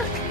Oh.